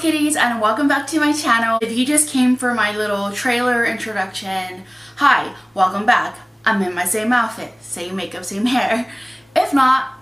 kitties and welcome back to my channel. If you just came for my little trailer introduction, hi, welcome back. I'm in my same outfit, same makeup, same hair. If not,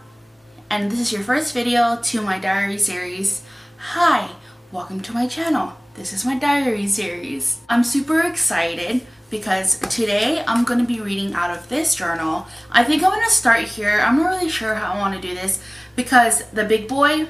and this is your first video to my diary series, hi, welcome to my channel. This is my diary series. I'm super excited because today I'm going to be reading out of this journal. I think I'm going to start here. I'm not really sure how I want to do this because the big boy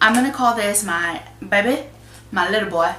I'm gonna call this my baby, my little boy.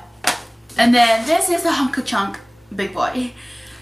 And then this is the hunk of chunk big boy.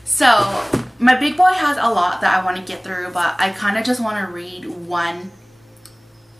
So my big boy has a lot that I want to get through, but I kind of just want to read one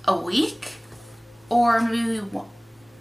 a week or maybe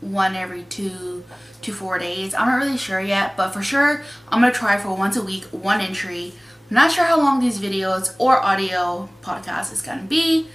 one every two to four days. I'm not really sure yet, but for sure I'm going to try for once a week, one entry. I'm not sure how long these videos or audio podcast is going to be,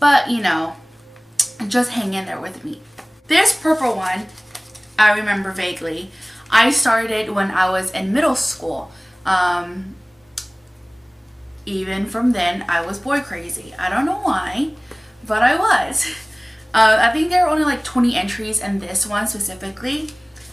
but you know, just hang in there with me. This purple one, I remember vaguely. I started when I was in middle school. Um, even from then, I was boy crazy. I don't know why, but I was. Uh, I think there are only like 20 entries in this one specifically.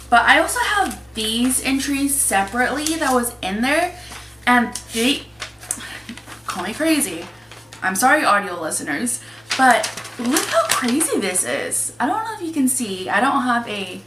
But I also have these entries separately that was in there. And they... Call me crazy. I'm sorry, audio listeners. But look how crazy this is. I don't know if you can see. I don't have a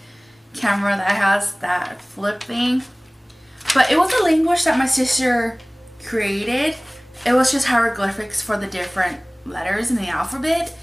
camera that has that flip thing. But it was a language that my sister created. It was just hieroglyphics for the different letters in the alphabet.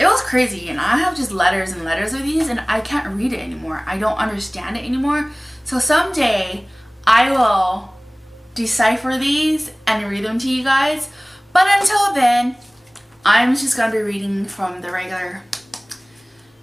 It was crazy and I have just letters and letters of these and I can't read it anymore. I don't understand it anymore. So someday I will decipher these and read them to you guys. But until then, I'm just going to be reading from the regular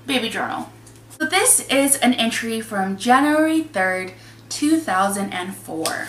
baby journal. So this is an entry from January 3rd, 2004.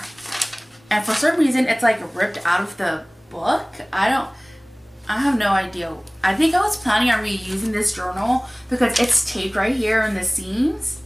And for some reason, it's like ripped out of the book. I don't, I have no idea. I think I was planning on reusing this journal because it's taped right here in the seams.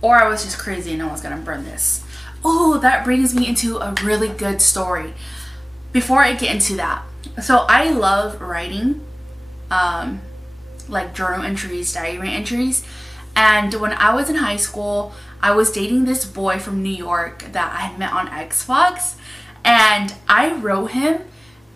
Or I was just crazy and I was going to burn this. Oh, that brings me into a really good story. Before I get into that, so I love writing um, like journal entries, diary entries. And when I was in high school, I was dating this boy from New York that I had met on Xbox. And I wrote him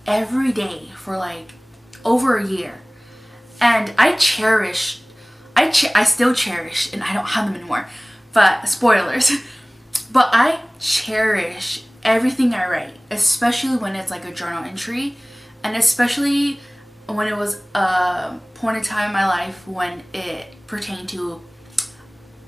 every day for like over a year. And I cherish, I, I still cherish, and I don't have them anymore, but spoilers. but I cherish everything I write, especially when it's like a journal entry and especially when it was a point in time in my life when it pertained to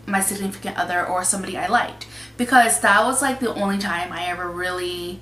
my significant other or somebody I liked. Because that was like the only time I ever really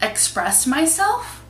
expressed myself.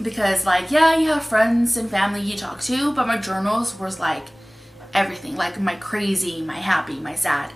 Because like yeah you have friends and family you talk to but my journals was like everything. Like my crazy my happy my sad.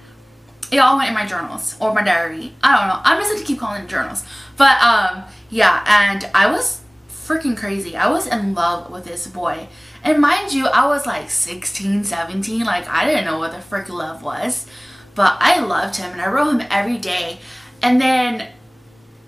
It all went in my journals or my diary. I don't know. I'm just gonna keep calling it journals. But um yeah and I was freaking crazy. I was in love with this boy. And mind you, I was like 16, 17. Like, I didn't know what the frick love was. But I loved him and I wrote him every day. And then,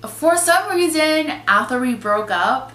for some reason, after we broke up,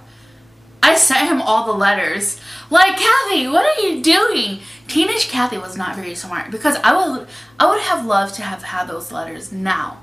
I sent him all the letters. Like, Kathy, what are you doing? Teenage Kathy was not very smart because I would, I would have loved to have had those letters now.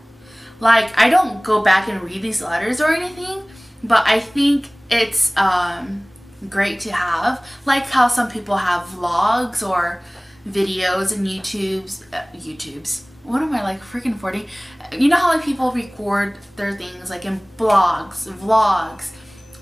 Like, I don't go back and read these letters or anything, but I think it's um, great to have. Like how some people have vlogs or videos and YouTubes, uh, YouTubes. What am I like freaking 40? You know how like people record their things like in blogs, vlogs,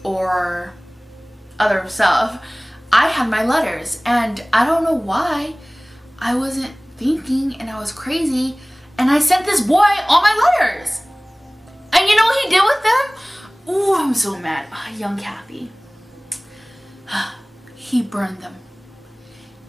or other stuff. I had my letters and I don't know why I wasn't thinking and I was crazy and I sent this boy all my letters. And you know what he did with them? Oh, I'm so mad. Oh, young Kathy. Ah, he burned them.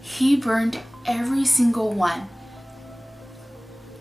He burned every single one.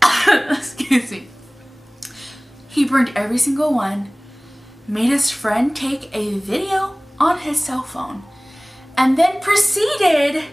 Excuse me. He burned every single one, made his friend take a video on his cell phone, and then proceeded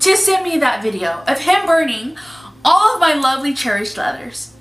to send me that video of him burning all of my lovely cherished letters.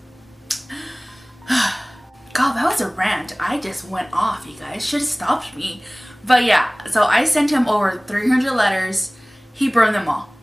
God, that was a rant. I just went off, you guys. Should have stopped me. But yeah, so I sent him over 300 letters. He burned them all.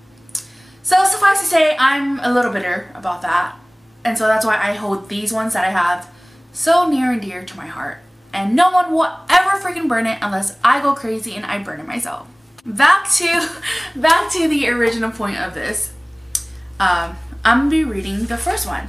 So suffice to say, I'm a little bitter about that. And so that's why I hold these ones that I have so near and dear to my heart. And no one will ever freaking burn it unless I go crazy and I burn it myself. Back to, back to the original point of this. Um, I'm gonna be reading the first one.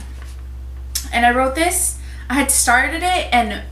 And I wrote this, I had started it in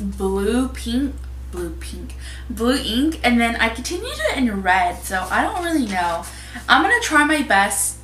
blue pink, blue pink, blue ink, and then I continued it in red, so I don't really know. I'm gonna try my best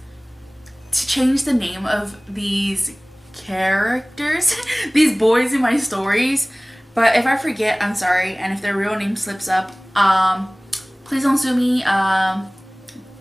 to change the name of these characters, these boys in my stories. But if I forget, I'm sorry. And if their real name slips up, um, please don't sue me. Um,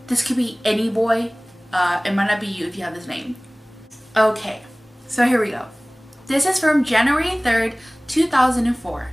this could be any boy. Uh, it might not be you if you have this name. Okay, so here we go. This is from January 3rd, 2004.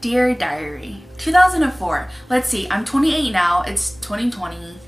Dear Diary, 2004. Let's see, I'm 28 now. It's 2020.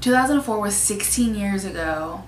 2004 was 16 years ago.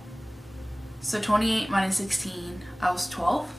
So 28 minus 16, I was 12?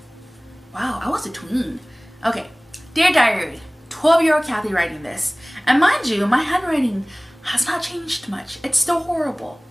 Wow, I was a tween. Okay, Dear Diary, 12 year old Kathy writing this. And mind you, my handwriting has not changed much. It's still horrible.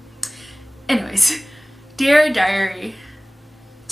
Anyways, Dear Diary,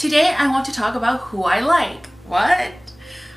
today I want to talk about who I like. What?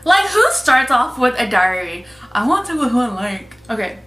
Like who starts off with a diary? I want to know who I like. Okay.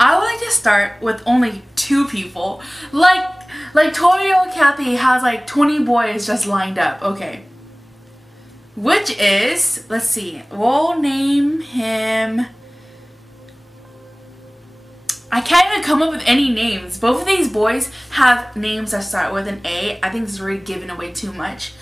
I would like to start with only two people. Like, like 12 year Kathy has like 20 boys just lined up. Okay. Which is, let's see, we'll name him. I can't even come up with any names. Both of these boys have names that start with an A. I think it's already giving away too much.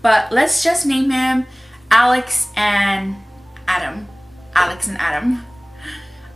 But let's just name him Alex and Adam. Alex and Adam.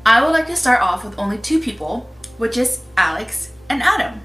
I would like to start off with only two people, which is Alex and Adam.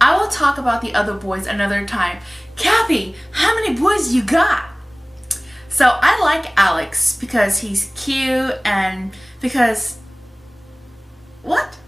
I will talk about the other boys another time. Kathy, how many boys you got? So I like Alex because he's cute and because what?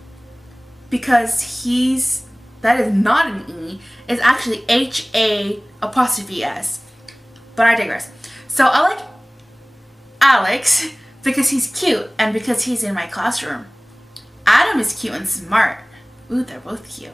Because he's that is not an E. It's actually H A apostrophe S. But I digress. So I like Alex because he's cute and because he's in my classroom. Adam is cute and smart. Ooh, they're both cute.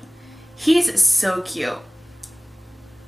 He's so cute.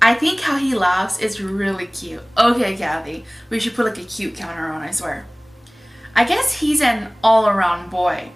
I think how he laughs is really cute. Okay, Kathy, we should put like a cute counter on, I swear. I guess he's an all-around boy,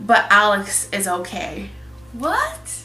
but Alex is okay. What?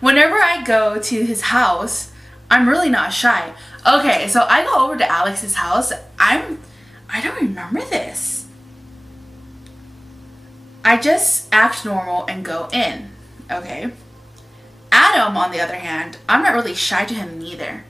Whenever I go to his house, I'm really not shy. Okay, so I go over to Alex's house. I'm I don't remember this. I just act normal and go in. Okay. Adam, on the other hand, I'm not really shy to him neither.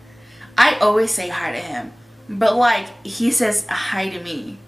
I always say hi to him. But like, he says hi to me.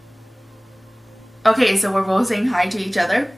Okay, so we're both saying hi to each other.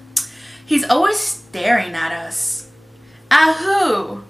He's always staring at us. At who?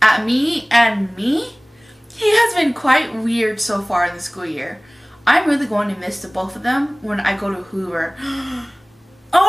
At me and me? He has been quite weird so far in the school year. I'm really going to miss the both of them when I go to Hoover. oh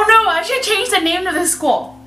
no, I should change the name of the school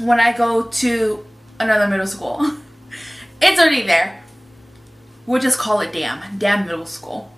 when I go to another middle school. it's already there. We'll just call it Damn. Damn Middle School.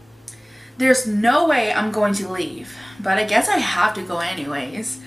There's no way I'm going to leave, but I guess I have to go anyways.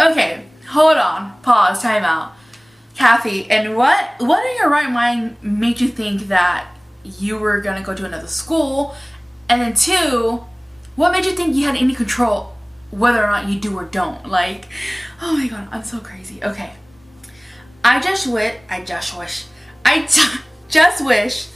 Okay, hold on, pause, time out. Kathy, and what what in your right mind made you think that you were gonna go to another school? And then two, what made you think you had any control whether or not you do or don't? Like, oh my god, I'm so crazy. Okay. I just wish I just wish I just wish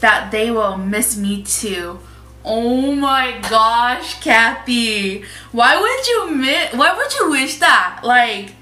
that they will miss me too. Oh my gosh, Kathy. Why would you miss why would you wish that? Like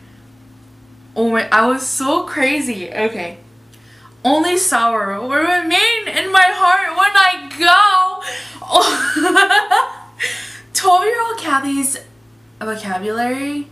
Oh my, I was so crazy. Okay. Only sorrow will remain in my heart when I go. 12 year old Kathy's vocabulary.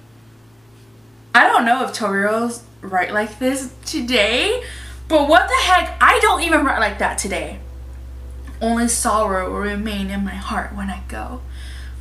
I don't know if 12 year olds write like this today, but what the heck? I don't even write like that today. Only sorrow will remain in my heart when I go.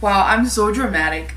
Wow, I'm so dramatic.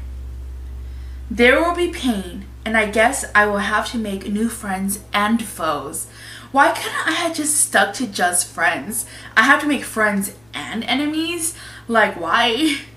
There will be pain and I guess I will have to make new friends and foes. Why couldn't I have just stuck to just friends? I have to make friends and enemies? Like, why?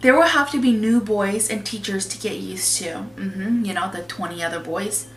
There will have to be new boys and teachers to get used to. Mm-hmm, you know, the 20 other boys.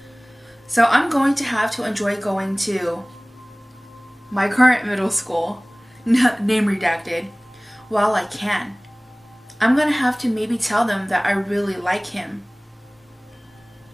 So I'm going to have to enjoy going to my current middle school, name redacted, while I can. I'm gonna have to maybe tell them that I really like him.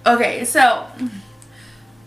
Okay, so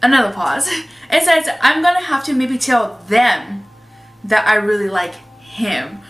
another pause. It says I'm gonna have to maybe tell them that I really like him.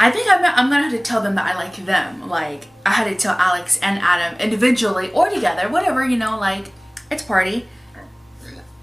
I think I'm, I'm gonna have to tell them that I like them. Like I had to tell Alex and Adam individually or together, whatever, you know, like it's party.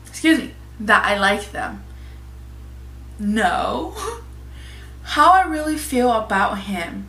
Excuse me, that I like them. No. How I really feel about him.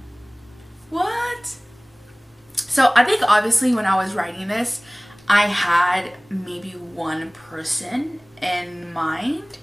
What? So I think obviously when I was writing this, I had maybe one person in mind,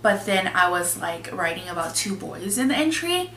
but then I was like writing about two boys in the entry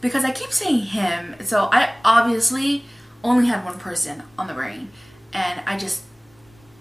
because I keep saying him. So I obviously only had one person on the brain and I just,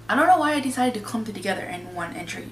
I don't know why I decided to clump it together in one entry.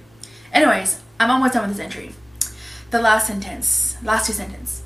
Anyways, I'm almost done with this entry. The last sentence, last two sentences.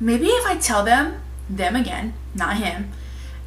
Maybe if I tell them, them again, not him,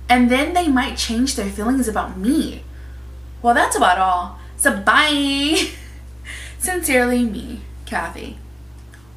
and then they might change their feelings about me. Well, that's about all. So bye. Sincerely, me, Kathy.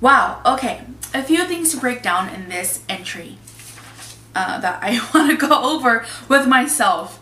Wow, okay. A few things to break down in this entry uh, that I want to go over with myself.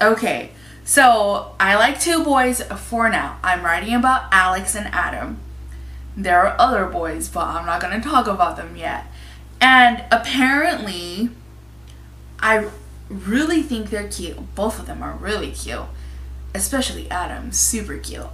Okay, so I like two boys for now. I'm writing about Alex and Adam. There are other boys, but I'm not going to talk about them yet. And apparently, I really think they're cute. Both of them are really cute. Especially Adam, super cute.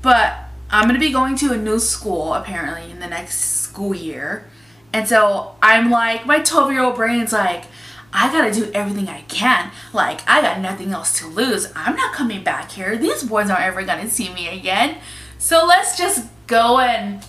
But I'm going to be going to a new school apparently in the next school year. And so I'm like, my 12 year old brain's like, I gotta do everything I can. Like, I got nothing else to lose. I'm not coming back here. These boys aren't ever gonna see me again. So let's just go and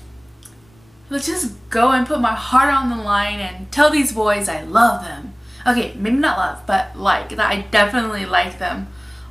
let's just go and put my heart on the line and tell these boys I love them. Okay, maybe not love, but like that I definitely like them.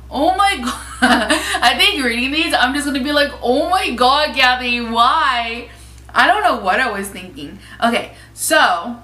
Oh my god. I think reading these, I'm just gonna be like, oh my god, Gabby, why? I don't know what I was thinking. Okay, so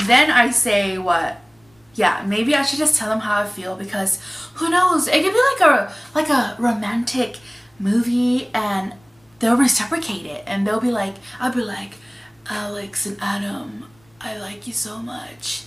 then I say what? Yeah, maybe I should just tell them how I feel because who knows? It could be like a like a romantic movie and they'll reciprocate it and they'll be like, I'll be like, Alex and Adam, I like you so much.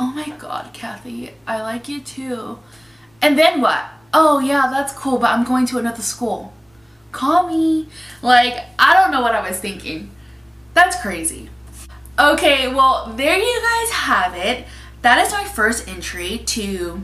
Oh my god, Kathy, I like you too. And then what? Oh yeah, that's cool, but I'm going to another school. Call me. Like, I don't know what I was thinking. That's crazy. Okay, well, there you guys have it. That is my first entry to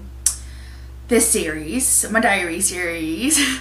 this series, my diary series.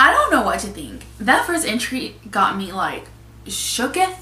I don't know what to think. That first entry got me like shooketh.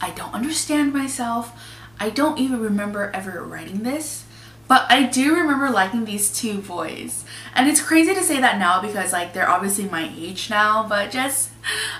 I don't understand myself. I don't even remember ever writing this. But I do remember liking these two boys. And it's crazy to say that now because like they're obviously my age now, but just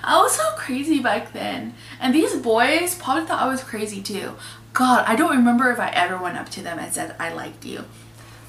I was so crazy back then. And these boys probably thought I was crazy too. God, I don't remember if I ever went up to them and said I liked you.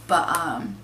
But um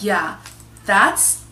yeah, that's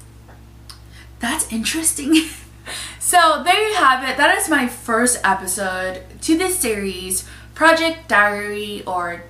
that's interesting. so there you have it. That is my first episode to this series, Project Diary or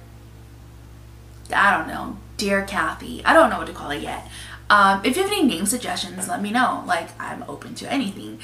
I don't know, Dear Kathy. I don't know what to call it yet. Um, if you have any name suggestions, let me know. Like, I'm open to anything.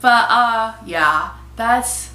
But, uh, yeah, that's,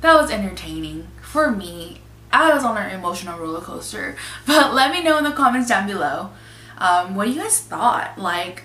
that was entertaining for me. I was on an emotional roller coaster. But let me know in the comments down below. Um, what you guys thought. Like,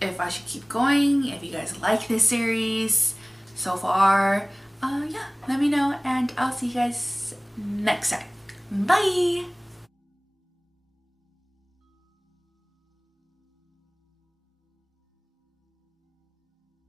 if I should keep going, if you guys like this series so far. Uh, yeah, let me know and I'll see you guys next time. Bye!